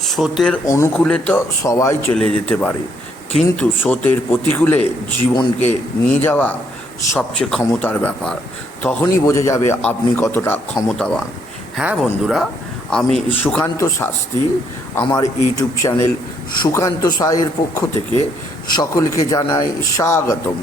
স্রোতের অনুকূলে তো সবাই চলে যেতে পারে। কিন্তু স্রোতের প্রতিকূলে জীবনকে নিয়ে যাওয়া সবচেয়ে ক্ষমতার ব্যাপার। তখনই বোঝা যাবে আপনি কতটা ক্ষমতাবান। হ্যাঁ বন্ধুরা, আমি সুকান্ত শাস্ত্রী। আমার ইউটিউব চ্যানেল সুকান্ত সায়ের পক্ষ থেকে সকলকে জানাই স্বাগতম।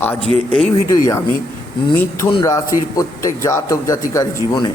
আজকে এই ভিডিওই আমি মিথুন রাশির প্রত্যেক জাতক জাতিকার জীবনে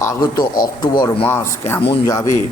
আগত অক্টোবর মাস কেমন যাবে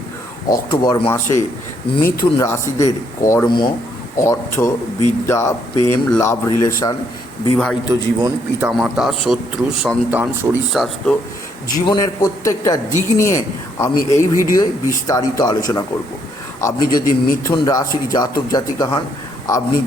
অক্টোবর মাসে মিথুন রাশিদের কর্ম, অর্থ, বিদ্যা, প্রেম, লাভ রিলেশন, বিবাহিত জীবন, পিতামাতা, শত্রু, সন্তান, শরীর স্বাস্থ্য, জীবনের প্রত্যেকটা দিক নিয়ে আমি এই ভিডিওয় বিস্তারিত আলোচনা করব। আপনি যদি মিথুন রাশির জাতক জাতিকা হন, আপনি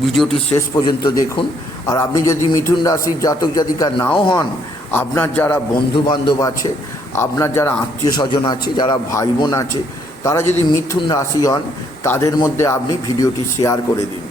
ভিডিওটি শেষ পর্যন্ত দেখুন। আর আপনি যদি মিথুন রাশির জাতক জাতিকা নাও হন, আপনার যারা বন্ধু বান্ধব আছে আপনার যারা আত্মীয় স্বজন আছে, যারা ভাই বোন আছে, তারা যদি মিথুন রাশি হন, তাদের মধ্যে আপনি ভিডিওটি শেয়ার করে দিন।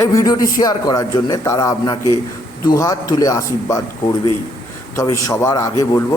এই ভিডিওটি শেয়ার করার জন্য তারা আপনাকে দুহাত তুলে আশীর্বাদ করবেই। তবে সবার আগে বলব,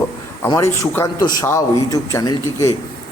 আমার এই সুকান্ত সাউ ইউটিউব চ্যানেলটিকে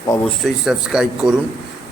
অবশ্যই সাবস্ক্রাইব করুন,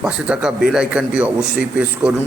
পাশে থাকা বেল আইকনটি অবশ্যই প্রেস করুন,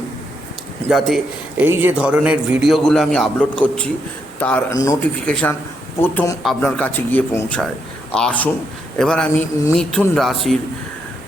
যাতে এই যে ধরনের ভিডিওগুলো আমি আপলোড করছি, তার নোটিফিকেশান প্রথম আপনার কাছে গিয়ে পৌঁছায়। আসুন। এবার আমি মিথুন রাশির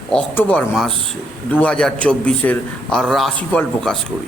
অক্টোবর মাস দু হাজার চব্বিশের আর রাশিফল প্রকাশ করি।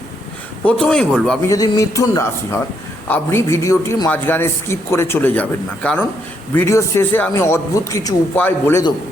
প্রথমেই বলব, আপনি যদি মিথুন রাশি হন, আপনি ভিডিওটি মাঝখানে স্কিপ করে চলে যাবেন না। কারণ ভিডিও শেষে আমি অদ্ভুত কিছু উপায় বলে দেবো।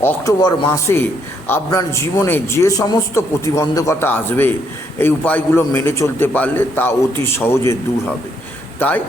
অক্টোবর মাসে আপনার জীবনে যে সমস্ত প্রতিবন্ধকতা আসবে, এই উপায়গুলো মেনে চলতে পারলে তা অতি সহজে দূর হবে। তাই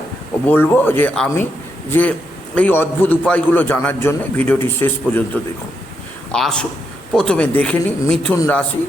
বলব যে আমি যে এই অদ্ভুত উপায়গুলো জানার জন্য ভিডিওটি শেষ পর্যন্ত দেখুন। আসুন, প্রথমে দেখে নিই মিথুন রাশি,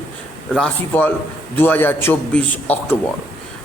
রাশিফল দু হাজার চব্বিশ অক্টোবর।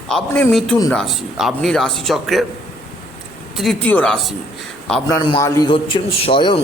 আপনি মিথুন রাশি, আপনি রাশিচক্রের তৃতীয় রাশি। আপনার মালিক হচ্ছেন স্বয়ং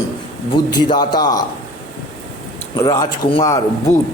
বুদ্ধিদাতা, রাজকুমার, বুধ।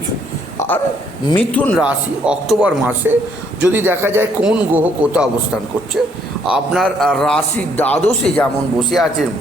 আর মিথুন রাশি অক্টোবর মাসে যদি দেখা যায় কোন গ্রহ কোথা অবস্থান করছে আপনার রাশি দ্বাদশে যেমন বসে আছেন,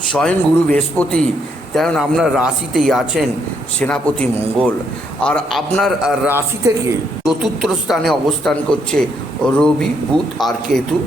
স্বয়ং গুরু বৃহস্পতি, তেমন আপনার রাশিতেই আছেন সেনাপতি মঙ্গল। আর আপনার রাশি থেকে চতুর্থ স্থানে অবস্থান করছে রবি, বুধ আর কেতু।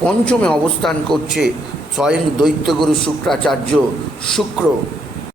পঞ্চমে অবস্থান করছে স্বয়ং দৈত্যগুরু শুক্রাচার্য শুক্র।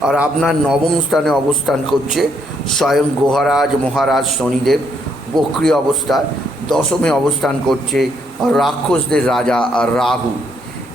আর আপনার নবম স্থানে অবস্থান করছে স্বয়ং গোহারাজ, মহারাজ, শনিদেব, বক্রিয় অবস্থায় দশমে অবস্থান করছে রাক্ষসদের রাজা রাহু।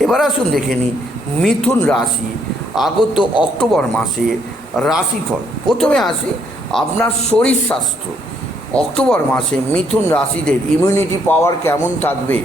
এবার আসুন দেখে নিই মিথুন রাশি, আগত অক্টোবর মাসে রাশিফল। প্রথমে আসি আপনার শরীর স্বাস্থ্য। অক্টোবর মাসে মিথুন রাশিদের ইমিউনিটি পাওয়ার কেমন থাকবে?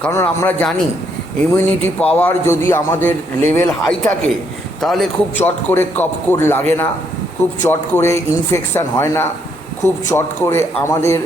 কারণ আমরা জানি ইমিউনিটি পাওয়ার যদি আমাদের লেভেল হাই থাকে, তাহলে খুব চট করে কপকোট লাগে না, খুব চট করে ইনফেকশান হয় না, খুব চট করে আমাদের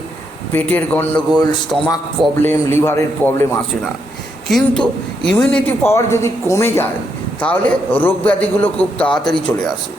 পেটের গণ্ডগোল স্টমাক প্রবলেম, লিভারের প্রবলেম আসে না। কিন্তু ইমিউনিটি পাওয়ার যদি কমে যায়, তাহলে রোগ ব্যাধিগুলো খুব তাড়াতাড়ি চলে আসে।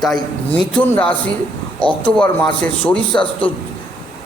তাই মিথুন রাশির অক্টোবর মাসে শরীর স্বাস্থ্য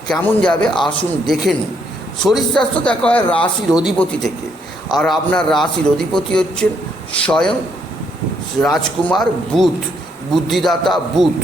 কেমন যাবে আসুন দেখে নিন। শরীর স্বাস্থ্য দেখা হয় রাশির অধিপতি থেকে। আর আপনার রাশির অধিপতি হচ্ছেন স্বয়ং রাজকুমার বুধ, বুদ্ধিদাতা বুধ।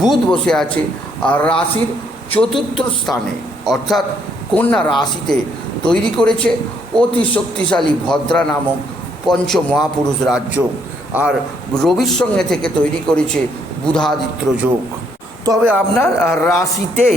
বুধ বসে আছে আর রাশির চতুর্থ স্থানে, অর্থাৎ কন্যা রাশিতে তৈরি করেছে অতি শক্তিশালী ভদ্রা নামক পঞ্চ মহাপুরুষ রাজ্য আর রবির সঙ্গে থেকে তৈরি করেছে বুধাদিত্য যোগ। তবে আপনার রাশিতে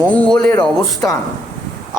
মঙ্গলের অবস্থান,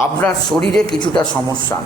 আপনার শরীরে কিছুটা সমস্যা।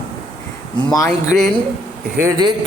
মাইগ্রেন, হেডেক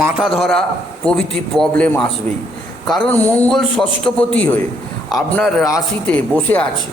মাথা ধরা প্রভৃতি প্রবলেম আসবেই। কারণ মঙ্গল ষষ্ঠপতি হয়ে আপনার রাশিতে বসে আছে।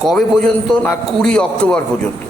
কবে পর্যন্ত না কুড়ি অক্টোবর পর্যন্ত?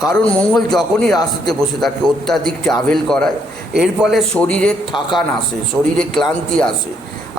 কারণ মঙ্গল যখনই রাশিতে বসে থাকে, অত্যাধিক ট্রাভেল করায়, এর ফলে শরীরে থাকান আসে, শরীরে ক্লান্তি আসে।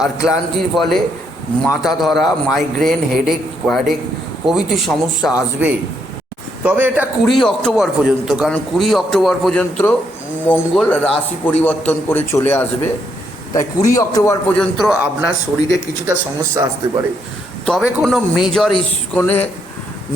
আর ক্লান্তির ফলে মাথা ধরা মাইগ্রেন হেডেক হেডেক প্রভৃতি সমস্যা আসবে। তবে এটা কুড়ি অক্টোবর পর্যন্ত, কারণ কুড়ি অক্টোবর পর্যন্ত মঙ্গল রাশি পরিবর্তন করে চলে আসবে। তাই কুড়ি অক্টোবর পর্যন্ত আপনার শরীরে কিছুটা সমস্যা আসতে পারে। তবে কোনো মেজর ইস কোনো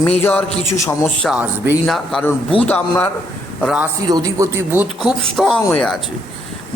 মেজর কিছু সমস্যা আসবেই না, কারণ বুধ আপনার রাশির অধিপতি বুধ খুব স্ট্রং হয়ে আছে।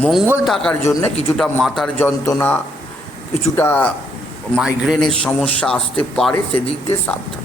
মঙ্গল থাকার জন্য কিছুটা মাথার যন্ত্রণা, কিছুটা মাইগ্রেনের সমস্যা আসতে পারে, সেদিক দিয়ে সাবধান।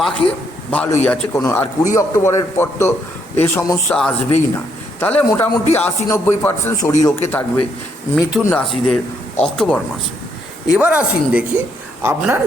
বাকি ভালোই আছে, কোনো আর কুড়ি অক্টোবরের পর তো এ সমস্যা আসবেই না। তাহলে মোটামুটি আশি নব্বই পার্সেন্ট শরীর ওকে থাকবে মিথুন রাশিদের অক্টোবর মাসে। এবার আসিন দেখি আপনার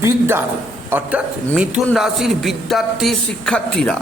বিদ্যার, অর্থাৎ মিথুন রাশির বিদ্যার্থী শিক্ষার্থীরা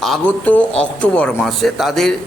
আগত অক্টোবর মাসে তাদের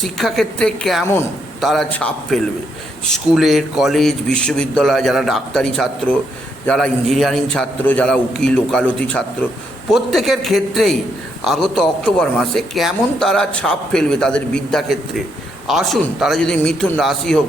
শিক্ষাক্ষেত্রে কেমন তারা ছাপ ফেলবে? স্কুলের কলেজ, বিশ্ববিদ্যালয়, যারা ডাক্তারি ছাত্র, যারা ইঞ্জিনিয়ারিং ছাত্র, যারা উকিল, ওকালতি ছাত্র, প্রত্যেকের ক্ষেত্রেই আগত অক্টোবর মাসে কেমন তারা ছাপ ফেলবে তাদের বিদ্যাক্ষেত্রে? আসুন, তারা যদি মিথুন রাশি হোক,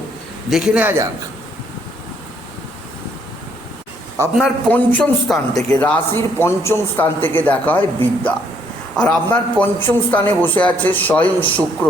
দেখে নেওয়া যাক। আপনার পঞ্চম স্থান থেকে, রাশির পঞ্চম স্থান থেকে দেখা হয় বিদ্যা। আর আপনার পঞ্চম স্থানে বসে আছে স্বয়ং শুক্র।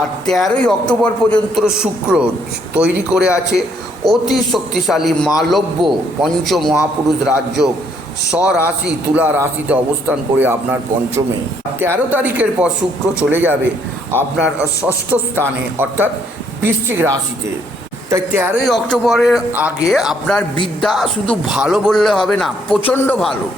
আর তেরোই অক্টোবর পর্যন্ত শুক্র তৈরি করে আছে অতি শক্তিশালী মালব্য পঞ্চ মহাপুরুষ রাজ্য স্বরাশি, তুলা রাশিতে অবস্থান করে আপনার পঞ্চমে। তেরো তারিখের পর শুক্র চলে যাবে আপনার ষষ্ঠ স্থানে, অর্থাৎ বৃশ্চিক রাশিতে। তাই তেরোই অক্টোবরের আগে আপনার বিদ্যা শুধু ভালো বললে হবে না, প্রচণ্ড ভালো।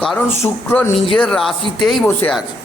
কারণ শুক্র নিজের রাশিতেই বসে আছে।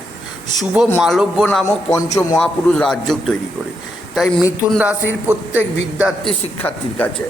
শুভ মালব্য নামক পঞ্চ মহাপুরুষ রাজ্য তৈরি করে। তাই মিথুন রাশির প্রত্যেক বিদ্যার্থী শিক্ষার্থীর কাছে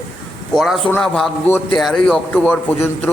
পড়াশোনা ভাগ্য তেরোই অক্টোবর পর্যন্ত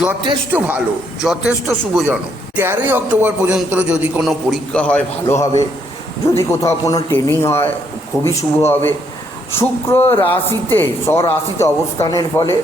যথেষ্ট ভালো, যথেষ্ট শুভজনক। তেরোই অক্টোবর পর্যন্ত যদি কোনো পরীক্ষা হয়, ভালো হবে। যদি কোথাও কোনো ট্রেনিং হয়, খুবই শুভ হবে। শুক্র রাশিতে, স্বরাশিতে অবস্থানের ফলে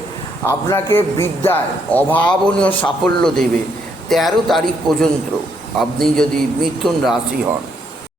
আপনাকে বিদ্যায় অভাবনীয় সাফল্য দেবে তেরো তারিখ পর্যন্ত। আপনি যদি মিথুন রাশি হন।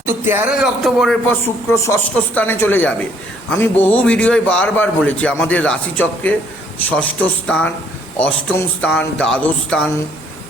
তো তেরোই অক্টোবরের পর শুক্র ষষ্ঠ স্থানে চলে যাবে। আমি বহু ভিডিওয় বারবার বলেছি, আমাদের রাশিচক্রে ষষ্ঠ স্থান, অষ্টম স্থান, দ্বাদশ স্থান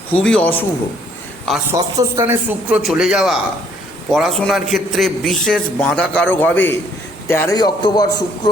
খুবই অশুভ। আর ষষ্ঠ স্থানে শুক্র চলে যাওয়া পড়াশোনার ক্ষেত্রে বিশেষ বাধাকারক হবে তেরোই অক্টোবর শুক্র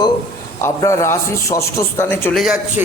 আপনার রাশির ষষ্ঠ স্থানে চলে যাচ্ছে।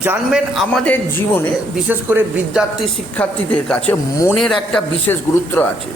জানবেন আমাদের জীবনে, বিশেষ করে বিদ্যার্থী শিক্ষার্থীদের কাছে মনের একটা বিশেষ গুরুত্ব আছে।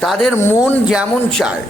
তাদের মন যেমন চায়,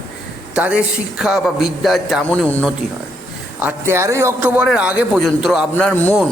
তাদের শিক্ষা বা বিদ্যায় তেমনই উন্নতি হয়। আর তেরোই অক্টোবরের আগে পর্যন্ত আপনার মন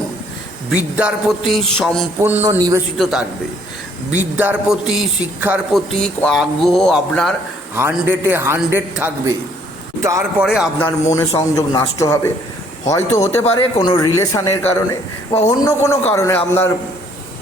বিদ্যার প্রতি সম্পূর্ণ নিবেশিত থাকবে। বিদ্যার প্রতি, শিক্ষার প্রতি আগ্রহ আপনার হান্ড্রেডে হান্ড্রেড থাকবে। তারপরে আপনার মনে সংযোগ নষ্ট হবে। হয়তো হতে পারে কোনো রিলেশানের কারণে বা অন্য কোনো কারণে আপনার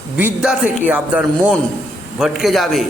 বিদ্যা থেকে আপনার মন ভটকে যাবে,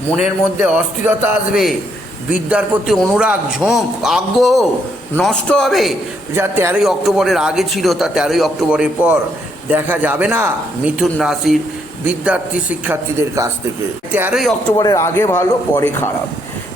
মনের মধ্যে অস্থিরতা আসবে, বিদ্যার প্রতি অনুরাগ, ঝোঁক, আগ্রহ নষ্ট হবে। যা তেরোই অক্টোবরের আগে ছিল, তা তেরোই অক্টোবরের পর দেখা যাবে না মিথুন রাশির বিদ্যার্থী শিক্ষার্থীদের কাছ থেকে। তেরোই অক্টোবরের আগে ভালো, পরে খারাপ।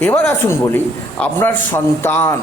এবার আসুন বলি, আপনার সন্তান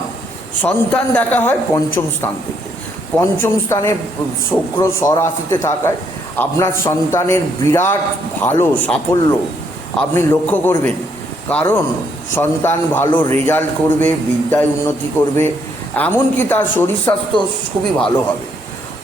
সন্তান দেখা হয় পঞ্চম স্থান থেকে। পঞ্চম স্থানে শুক্র স্বরাশিতে থাকায় আপনার সন্তানের বিরাট ভালো সাফল্য আপনি লক্ষ্য করবেন। কারণ সন্তান ভালো রেজাল্ট করবে, বিদ্যায় উন্নতি করবে, এমনকি তার শরীর স্বাস্থ্য খুবই ভালো হবে।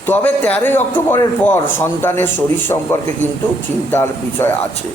তবে তেরোই অক্টোবরের পর সন্তানের শরীর সম্পর্কে কিন্তু চিন্তার বিষয় আছে।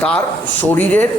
তার শরীরের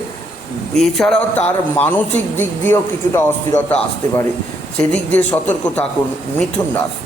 এছাড়াও তার মানসিক দিক দিয়েও কিছুটা অস্থিরতা আসতে পারে। সেদিক দিয়ে সতর্ক থাকুন মিথুন রাশি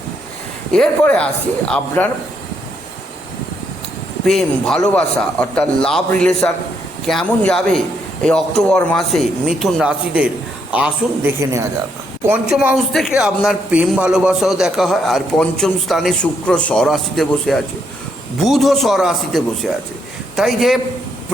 এরপরে আসি আপনার প্রেম, ভালোবাসা, অর্থাৎ লাভ রিলেশন কেমন যাবে এই অক্টোবর মাসে মিথুন রাশিদের? আসুন দেখে নেওয়া যাক। পঞ্চম হাউস থেকে আপনার প্রেম, ভালোবাসাও দেখা হয় আর পঞ্চম স্থানে শুক্র স্বরাশিতে বসে আছে। বুধও স্বরাশিতে বসে আছে। তাই যে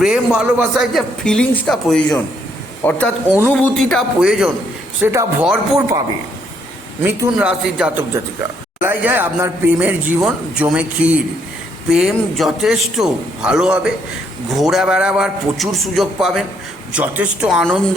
প্রেম ভালোবাসায় যে ফিলিংসটা প্রয়োজন, অর্থাৎ অনুভূতিটা প্রয়োজন, সেটা ভরপুর পাবে। মিথুন রাশির জাতক জাতিকা। বলাই যায় আপনার প্রেমের জীবন জমে ক্ষীর। প্রেম যথেষ্ট ভালো হবে ঘোরা বেড়াবার প্রচুর সুযোগ পাবেন, যথেষ্ট আনন্দ,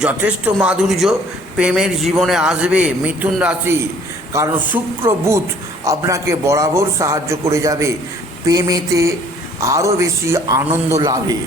যথেষ্ট মাধুর্য প্রেমের জীবনে আসবে মিথুন রাশি। কারণ শুক্র বুধ আপনাকে বরাবর সাহায্য করে যাবে প্রেমেতে আরও বেশি আনন্দ লাভে।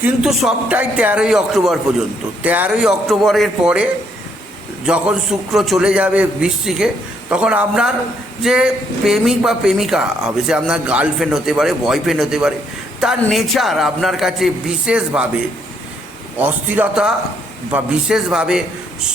কিন্তু সবটাই তেরোই অক্টোবর পর্যন্ত। তেরোই অক্টোবরের পরে যখন শুক্র চলে যাবে বৃষ্টিকে তখন আপনার যে প্রেমিক বা প্রেমিকা হবে সে আপনার গার্লফ্রেন্ড হতে পারে বয়ফ্রেন্ড হতে পারে, তার নেচার আপনার কাছে বিশেষভাবে অস্থিরতা বা বিশেষভাবে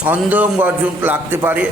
সন্দেহবর্জন লাগতে পারে,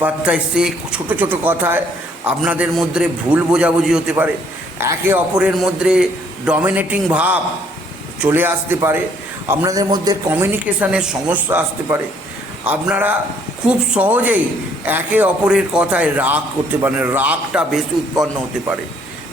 বা তাই সে ছোটো ছোটো কথায় আপনাদের মধ্যে ভুল বোঝাবুঝি হতে পারে। একে অপরের মধ্যে ডমিনেটিং ভাব চলে আসতে পারে। আপনাদের মধ্যে কমিউনিকেশনের সমস্যা আসতে পারে। আপনারা খুব সহজেই একে অপরের কথায় রাগ করতে পারেন, রাগটা বেশি উৎপন্ন হতে পারে।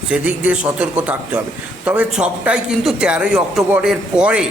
সেদিক দিয়ে সতর্ক থাকতে হবে। তবে সবটাই কিন্তু তেরোই অক্টোবরের পরে,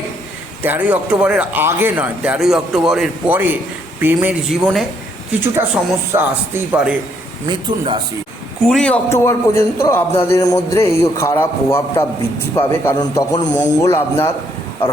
তেরোই অক্টোবরের আগে নয়, তেরোই অক্টোবরের পরে প্রেমের জীবনে কিছুটা সমস্যা আসতেই পারে মিথুন রাশি। কুড়ি অক্টোবর পর্যন্ত আপনাদের মধ্যে এই খারাপ প্রভাবটা বৃদ্ধি পাবে, কারণ তখন মঙ্গল আপনার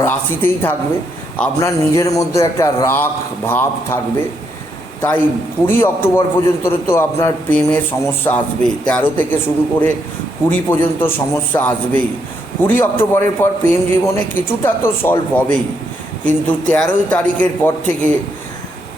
রাশিতেই থাকবে, আপনার নিজের মধ্যে একটা রাগ ভাব থাকবে। তাই কুড়ি অক্টোবর পর্যন্ত তো আপনার প্রেমের সমস্যা আসবেই তেরো থেকে শুরু করে কুড়ি পর্যন্ত সমস্যা আসবেই। কুড়ি অক্টোবরের পর প্রেম জীবনে কিছুটা তো সলভ হবেই, কিন্তু তেরোই তারিখের পর থেকে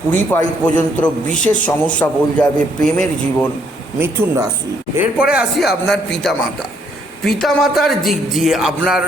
কুড়ি তারিখ পর্যন্ত বিশেষ সমস্যা বল যাবে প্রেমের জীবন। মিথুন রাশি। এরপরে আসি আপনার পিতামাতা। পিতামাতার দিক দিয়ে আপনার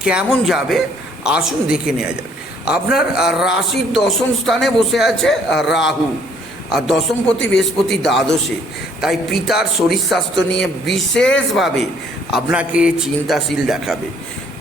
কেমন যাবে? আসুন দেখে নেওয়া যাবে আপনার রাশির দশম স্থানে বসে আছে রাহু। আর দশমপতি, বৃহস্পতি, দ্বাদশে। তাই পিতার শরীর স্বাস্থ্য নিয়ে বিশেষভাবে আপনাকে চিন্তাশীল দেখাবে।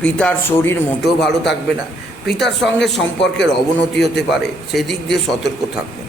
পিতার শরীর মোটেও ভালো থাকবে না। পিতার সঙ্গে সম্পর্কের অবনতি হতে পারে। সেদিক দিয়ে সতর্ক থাকবেন।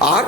আর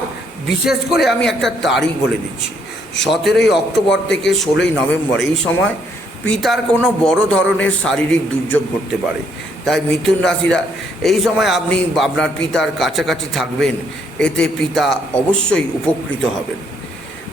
বিশেষ করে আমি একটা তারিখ বলে দিচ্ছি। সতেরোই অক্টোবর থেকে ষোলোই নভেম্বর এই সময় পিতার কোনো বড় ধরনের শারীরিক দুর্যোগ ঘটতে পারে। তাই মিথুন রাশিরা, এই সময় আপনি আপনার পিতার কাছাকাছি থাকবেন, এতে পিতা অবশ্যই উপকৃত হবেন।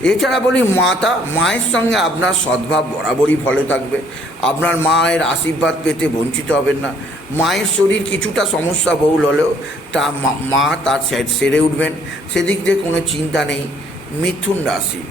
এছাড়া বলি মাতা, মায়ের সঙ্গে আপনার সদ্ভাব বরাবরই ভালো থাকবে। আপনার মায়ের আশীর্বাদ পেতে বঞ্চিত হবেন না। মায়ের শরীর কিছুটা সমস্যা বহুল হলেও তা মা- তার সেরে উঠবেন। সেদিক দিয়ে কোনো চিন্তা নেই। মিথুন রাশি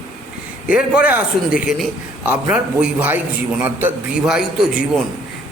এরপরে আসুন দেখে নিই, আপনার বৈবাহিক জীবন, অর্থাৎ বিবাহিত জীবন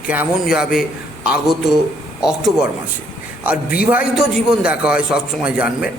কেমন যাবে আগত অক্টোবর মাসে। আর বিবাহিত জীবন দেখা হয় সবসময় জানবেন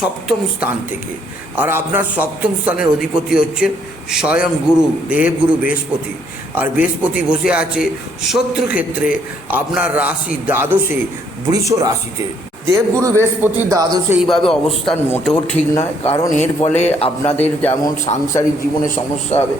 সপ্তম স্থান থেকে। আর আপনার সপ্তম স্থানের অধিপতি হচ্ছেন স্বয়ং গুরু, দেবগুরু বৃহস্পতি। আর বৃহস্পতি বসে আছে শত্রু ক্ষেত্রে আপনার রাশি দ্বাদশে, বৃষ রাশিতে। দেবগুরু বৃহস্পতি দ্বাদশে এইভাবে অবস্থান মোটেও ঠিক নয়, কারণ এর ফলে আপনাদের যেমন সাংসারিক জীবনে সমস্যা হবে,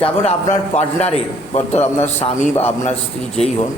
যেমন আপনার পার্টনারে, অর্থাৎ আপনার স্বামী বা আপনার স্ত্রী যেই হন,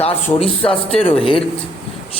তার শরীর স্বাস্থ্যের ও হেলথ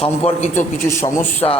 সম্পর্কিত কিছু সমস্যা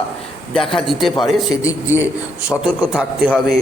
দেখা দিতে পারে, সেদিক দিয়ে সতর্ক থাকতে হবে,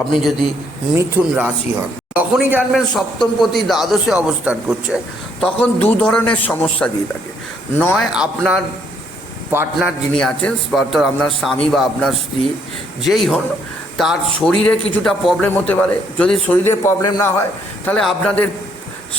আপনি যদি মিথুন রাশি হন। তখনই জানবেন সপ্তমপতি দ্বাদশে অবস্থান করছে, তখন দু ধরনের সমস্যা দিয়ে থাকে। নয়, আপনার পার্টনার যিনি আছেন, অর্থাৎ আপনার স্বামী বা আপনার স্ত্রী, যেই হন, তার শরীরে কিছুটা প্রবলেম হতে পারে। যদি শরীরে প্রবলেম না হয়, তাহলে আপনাদের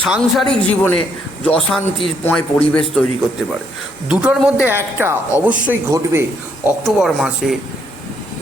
সাংসারিক জীবনে যে অশান্তিময় পরিবেশ তৈরি করতে পারে। দুটোর মধ্যে একটা অবশ্যই ঘটবে অক্টোবর মাসে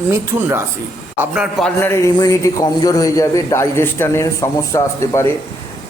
মিথুন রাশি। আপনার পার্টনারের ইমিউনিটি কমজোর হয়ে যাবে ডাইজেশনের সমস্যা আসতে পারে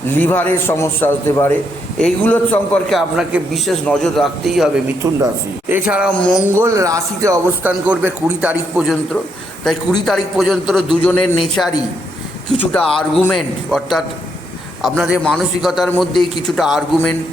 লিভারের সমস্যা আসতে পারে এইগুলোর সম্পর্কে আপনাকে বিশেষ নজর রাখতেই হবে মিথুন রাশি। এছাড়াও মঙ্গল রাশিতে অবস্থান করবে কুড়ি তারিখ পর্যন্ত। তাই কুড়ি তারিখ পর্যন্ত দুজনের নেচারই কিছুটা আর্গুমেন্ট অর্থাৎ আপনাদের মানসিকতার মধ্যেই কিছুটা আর্গুমেন্ট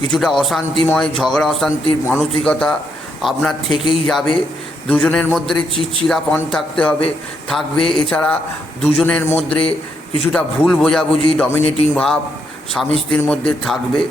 কিছুটা অশান্তিময়, ঝগড়া, অশান্তির মানসিকতা আপনার থেকেই যাবে। দুজনের মধ্যে চিরচিরাপন থাকতে হবে। থাকবে, এছাড়া দুজনের মধ্যে কিছুটা ভুল বোঝাবুঝি ডমিনেটিং ভাব স্বামী স্ত্রীর মধ্যে থাকবে।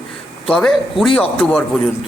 তবে কুড়ি অক্টোবর পর্যন্ত।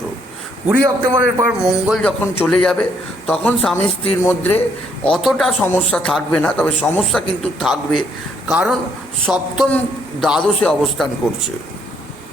কুড়ি অক্টোবরের পর মঙ্গল যখন চলে যাবে, তখন স্বামী স্ত্রীর মধ্যে অতটা সমস্যা থাকবে না, তবে সমস্যা কিন্তু থাকবে কারণ সপ্তম দ্বাদশে অবস্থান করছে।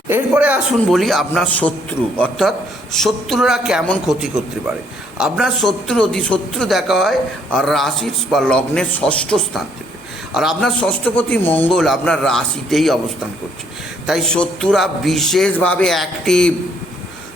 এরপরে আসুন বলি আপনার শত্রু, অর্থাৎ শত্রুরা কেমন ক্ষতি করতে পারে। আপনার শত্রু অতি শত্রু দেখা হয়, আর রাশির বা লগ্নের ষষ্ঠ স্থান থেকে। আর আপনার ষষ্ঠপতি মঙ্গল আপনার রাশিতেই অবস্থান করছে। তাই শত্রুরা বিশেষভাবে অ্যাক্টিভ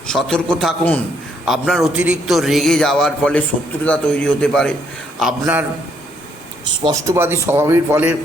সতর্ক থাকুন। আপনার অতিরিক্ত রেগে যাওয়ার ফলে শত্রুতা তৈরি হতে পারে। আপনার স্পষ্টবাদী স্বভাবের ফলে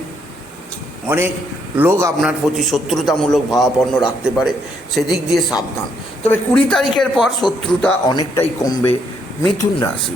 অনেক লোক আপনার প্রতি শত্রুতামূলক ভাবাপন্ন রাখতে পারে। সেদিক দিয়ে সাবধান। তবে কুড়ি তারিখের পর শত্রুতা অনেকটাই কমবে মিথুন রাশি।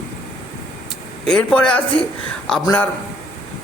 এরপরে আসি আপনার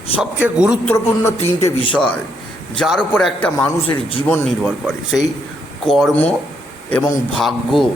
সবচেয়ে গুরুত্বপূর্ণ তিনটে বিষয়। যার উপর একটা মানুষের জীবন নির্ভর করে। সেই কর্ম এবং ভাগ্য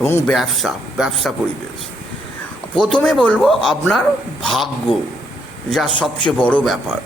এবং ব্যবসা ব্যবসা পরিবেশ। প্রথমে বলব আপনার ভাগ্য, যা সবচেয়ে বড় ব্যাপার।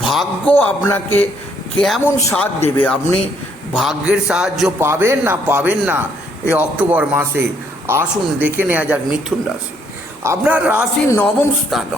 ভাগ্য আপনাকে কেমন সাথ দেবে? আপনি ভাগ্যের সাহায্য পাবেন না পাবেন না এই অক্টোবর মাসে? আসুন, দেখে নেওয়া যাক মিথুন রাশি। আপনার রাশি নবম স্থান।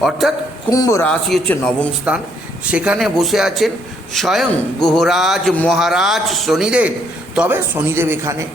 অর্থাৎ কুম্ভ রাশি হচ্ছে নবম স্থান। সেখানে বসে আছেন স্বয়ং গ্রহরাজ মহারাজ শনিদেব। তবে শনিদেব এখানে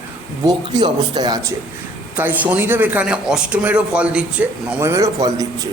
বক্রি অবস্থায় আছে। তাই শনিদেব এখানে অষ্টমেরও ফল দিচ্ছে, নবমেরও ফল দিচ্ছে।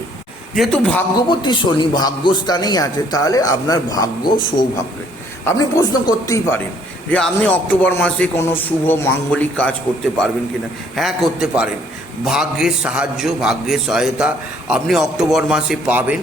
যেহেতু ভাগ্যবতী শনি ভাগ্যস্থানেই আছে, তাহলে আপনার ভাগ্য সৌভাগ্যের। আপনি প্রশ্ন করতেই পারেন যে আপনি অক্টোবর মাসে কোনো শুভ মাঙ্গলিক কাজ করতে পারবেন কিনা। হ্যাঁ করতে পারেন। ভাগ্যের সাহায্য, ভাগ্যের সহায়তা আপনি অক্টোবর মাসে পাবেন।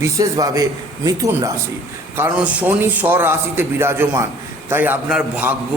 বিশেষভাবে মিথুন রাশি। কারণ শনি স্ব রাশিতে বিরাজমান, তাই আপনার ভাগ্য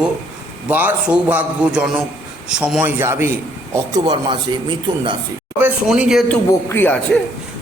বা সৌভাগ্যজনক সময় যাবে অক্টোবর মাসে মিথুন রাশি। তবে শনি যেহেতু বক্রি আছে,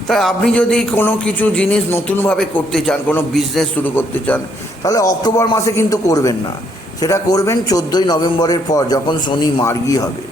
তাই আপনি যদি কোনো কিছু জিনিস নতুনভাবে করতে চান, কোনো বিজনেস শুরু করতে চান, তাহলে অক্টোবর মাসে কিন্তু করবেন না। সেটা করবেন চোদ্দোই নভেম্বরের পর, যখন শনি মার্গী হবে।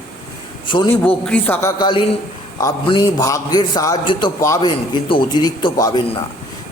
শনি বক্রি থাকাকালীন আপনি ভাগ্যের সাহায্য তো পাবেন, কিন্তু অতিরিক্ত পাবেন না।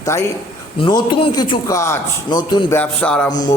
তাই নতুন কিছু কাজ, নতুন ব্যবসা আরম্ভ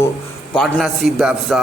পার্টনারশিপ ব্যবসা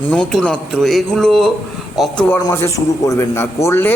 নতুনত্ব এগুলো অক্টোবর মাসে শুরু করবেন না। করলে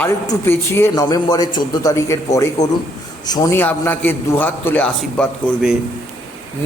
আর একটু পেছিয়ে নভেম্বরের চোদ্দ তারিখের পরে করুন। শনি আপনাকে দুহাত তোলে আশীর্বাদ করবে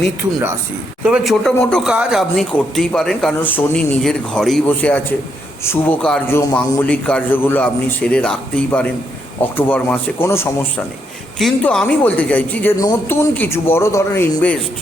মিথুন রাশি। তবে ছোটো মোটো কাজ আপনি করতেই পারেন, কারণ শনি নিজের ঘরেই বসে আছে। শুভ কার্য, মাঙ্গলিক কার্যগুলো আপনি সেরে রাখতেই পারেন অক্টোবর মাসে, কোনো সমস্যা নেই। কিন্তু আমি বলতে চাইছি যে নতুন কিছু, বড় ধরনের ইনভেস্ট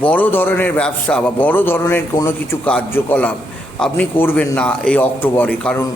বড় ধরনের ব্যবসা বা বড় ধরনের কোনো কিছু কার্যকলাপ আপনি করবেন না এই অক্টোবরে, কারণ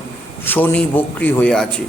শনি বক্রি হয়ে আছে।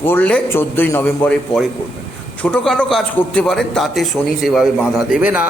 করলে চোদ্দোই নভেম্বরের পরে করবেন। ছোটোখাটো কাজ করতে পারেন, তাতে শনি সেভাবে বাধা দেবে না।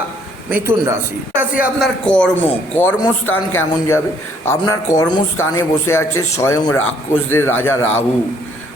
মিথুন রাশি। রাশি আপনার কর্ম। কর্মস্থান কেমন যাবে? আপনার কর্মস্থানে বসে আছে স্বয়ং রাক্ষসদের রাজা রাহু।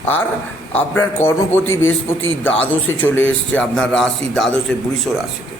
আর আপনার কর্মপতি বৃহস্পতি দ্বাদশে চলে এসছে আপনার রাশি দ্বাদশে, বৃষ রাশিতে।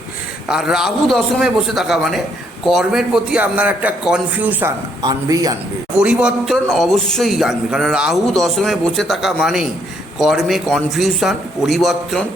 আর রাহু দশমে বসে থাকা মানে কর্মের প্রতি আপনার একটা কনফিউশন আনবেই আনবে। পরিবর্তন অবশ্যই আনবে। কারণ রাহু দশমে বসে থাকা মানেই কর্মে কনফিউশন পরিবর্তন।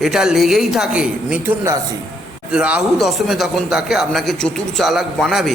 এটা লেগেই থাকে মিথুন রাশি। রাহু দশমে তখন তাকে আপনাকে চতুর চালাক বানাবে,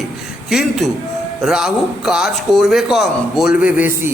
কিন্তু রাহু কাজ করবে কম, বলবে বেশি।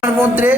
তার মধ্যে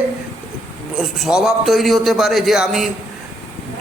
স্বভাব তৈরি হতে পারে যে আমি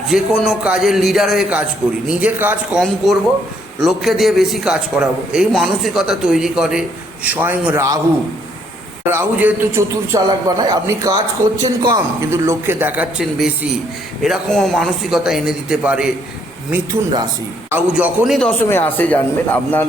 যে কোনো কাজের লিডার হয়ে কাজ করি, নিজে কাজ কম করব লোককে দিয়ে বেশি কাজ করাবো। এই মানসিকতা তৈরি করে স্বয়ং রাহু। রাহু যেহেতু চতুর চালাক বানায়, আপনি কাজ করছেন কম, কিন্তু লক্ষ্যে দেখাচ্ছেন বেশি। এরকমও মানসিকতা এনে দিতে পারে মিথুন রাশি। রাহু যখনই দশমে আসে জানবেন, আপনার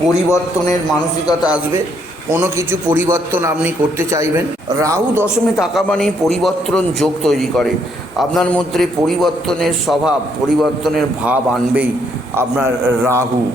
পরিবর্তনের মানসিকতা আসবে, কোনো কিছু পরিবর্তন আপনি করতে চাইবেন। রাহু দশমে থাকা মানে পরিবর্তন যোগ তৈরি করে। আপনার মধ্যে পরিবর্তনের স্বভাব, পরিবর্তনের ভাব আনবেই আপনার রাহু।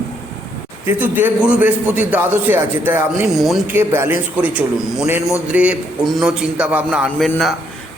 যেহেতু দেবগুরু বৃহস্পতির দ্বাদশে আছে, তাই আপনি মনকে ব্যালেন্স করে চলুন। মনের মধ্যে অন্য চিন্তা ভাবনা আনবেন না।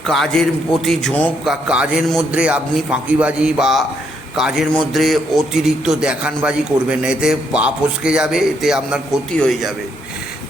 কাজের প্রতি ঝোঁক কাজের মধ্যে আপনি ফাঁকিবাজি বা কাজের মধ্যে অতিরিক্ত দেখানবাজি করবেন না, এতে পা ফসকে যাবে, এতে আপনার ক্ষতি হয়ে যাবে।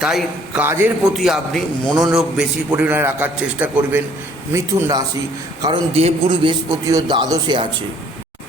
তাই কাজের প্রতি আপনি মনোযোগ বেশি পরিমাণে রাখার চেষ্টা করবেন মিথুন রাশি, কারণ দেবগুরু বৃহস্পতিও দ্বাদশে আছে।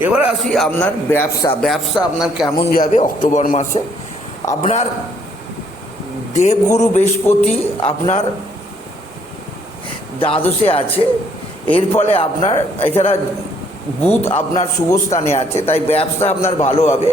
এবার আসি আপনার ব্যবসা ব্যবসা আপনার কেমন যাবে অক্টোবর মাসে? আপনার দেবগুরু বৃহস্পতি আপনার দ্বাদশে আছে, এর ফলে আপনার এছাড়া বুধ আপনার শুভস্থানে আছে, তাই ব্যবসা আপনার ভালো হবে,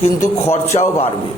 কিন্তু খরচাও বাড়বে।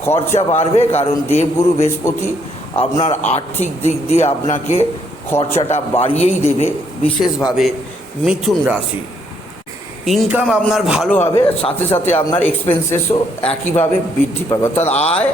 খরচা বাড়বে কারণ দেবগুরু বৃহস্পতি আপনার আর্থিক দিক দিয়ে আপনাকে খরচাটা বাড়িয়েই দেবে, বিশেষভাবে মিথুন রাশি। ইনকাম আপনার ভালো হবে, সাথে সাথে আপনার এক্সপেন্সেসও একইভাবে বৃদ্ধি পাবে। অর্থাৎ আয়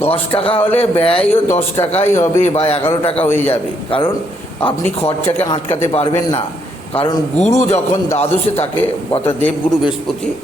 দশ টাকা হলে ব্যয়ও দশ টাকাই হবে বা এগারো টাকা হয়ে যাবে। কারণ আপনি খরচাকে আটকাতে পারবেন না। কারণ গুরু যখন দ্বাদশে থাকে, অর্থাৎ দেবগুরু বৃহস্পতি,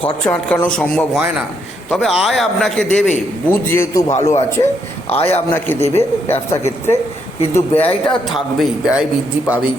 খরচা আটকানো সম্ভব হয় না। তবে আয় আপনাকে দেবে, বুধ যেহেতু ভালো আছে, আয় আপনাকে দেবে ব্যবসা ক্ষেত্রে, কিন্তু ব্যয়টা থাকবেই, ব্যয় বৃদ্ধি পাবেই।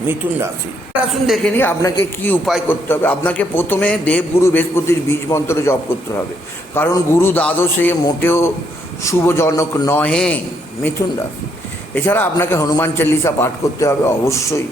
মিথুন রাশি। আসুন দেখে নিই আপনাকে কি উপায় করতে হবে। আপনাকে প্রথমে দেবগুরু বৃহস্পতির বীজ মন্ত্র জপ করতে হবে। কারণ গুরু দ্বাদশে মোটেও শুভজনক নহে, মিথুন রাশি। এছাড়া আপনাকে হনুমান চল্লিশা পাঠ করতে হবে অবশ্যই।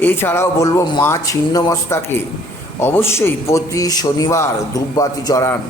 এছাড়াও বলব মা ছিন্নমস্তাকে অবশ্যই প্রতি শনিবার ধূপবাতি চড়ান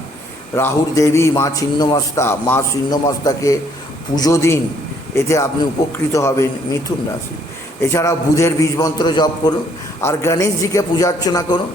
রাহুর দেবী মা ছিন্নমস্তা, মা ছিন্নমস্তাকে পুজো দিন, এতে আপনি উপকৃত হবেন মিথুন রাশি। এছাড়া বুধের বীজমন্ত্র জপ করুন, আর গণেশজিকে পূজা অর্চনা করুন।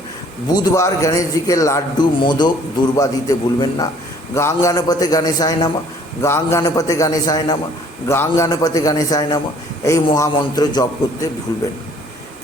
বুধবার গণেশজিকে লাড্ডু, মোদক, দুর্বা দিতে ভুলবেন না। গাং গণপতে গণেশায় নামা, গাং গণপতে গণেশায় নামা, গাং গণপতে গণেশায় নামা, এই মহামন্ত্র জপ করতে ভুলবেন না।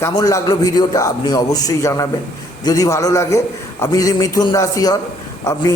কেমন লাগল ভিডিওটা আপনি অবশ্যই জানাবেন। যদি ভালো লাগে, আপনি যদি মিথুন রাশি হন, আপনি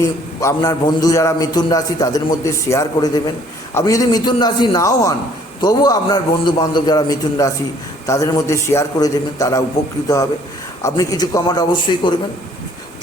আপনার বন্ধু যারা মিথুন রাশি, তাদের মধ্যে শেয়ার করে দেবেন। আপনি যদি মিথুন রাশি নাও হন, তবুও আপনার বন্ধু বান্ধব যারা মিথুন রাশি, তাদের মধ্যে শেয়ার করে দেবেন, তারা উপকৃত হবে। আপনি কিছু কমেন্ট অবশ্যই করবেন।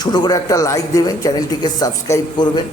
ছোটো করে একটা লাইক দেবেন, চ্যানেলটিকে সাবস্ক্রাইব করবেন।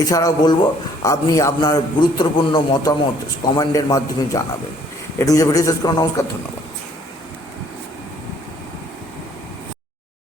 এছাড়াও বলব, আপনি আপনার গুরুত্বপূর্ণ মতামত কমেন্টের মাধ্যমে জানাবেন। এটুকু যে ভিডিও শেষ করা নমস্কার, ধন্যবাদ।